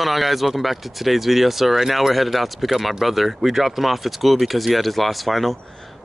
going on guys? Welcome back to today's video. So right now we're headed out to pick up my brother. We dropped him off at school because he had his last final.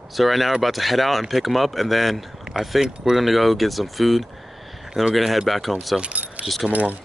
So right now we're about to head out and pick him up and then I think we're gonna go get some food and then we're gonna head back home. So just come along.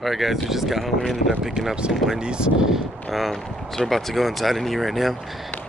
Alright guys, we just got home. We ended up picking up some Wendy's. Um, so we're about to go inside and eat right now.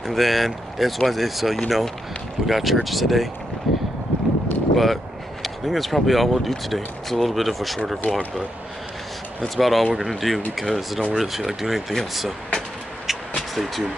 And then it's Wednesday, so you know we got church today. But I think that's probably all we'll do today. It's a little bit of a shorter vlog, but that's about all we're gonna do because I don't really feel like doing anything else, so stay tuned.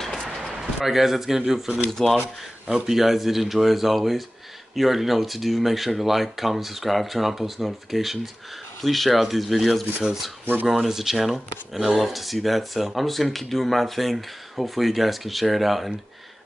Alright guys, that's gonna do it for this vlog. I hope you guys did enjoy as always. You already know what to do. Make sure to like, comment, subscribe, turn on post notifications. Please share out these videos because we're growing as a channel and I love to see that. So I'm just gonna keep doing my thing. Hopefully you guys can share it out and,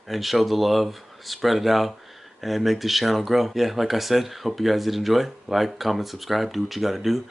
and show the love, spread it out and make this channel grow. Yeah, like I said, hope you guys did enjoy. Like, comment, subscribe, do what you gotta do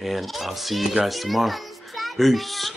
and I'll see you guys tomorrow. Peace.